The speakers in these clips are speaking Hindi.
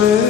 live.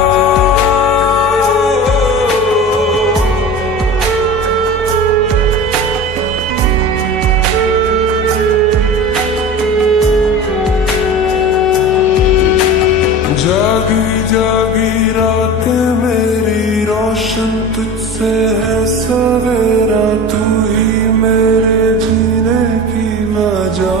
जागी जागी रात मेरी, रोशन तुझसे है सवेरा, तू ही मेरे जीने की वजह।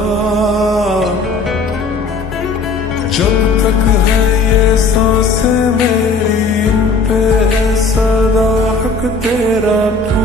जब तक है ये साँसें मेरी, इन पे है सदा हक तेरा तुझसे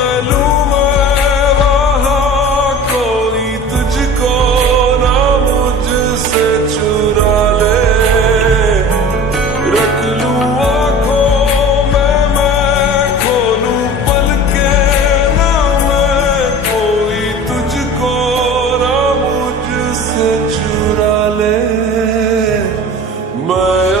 Fire.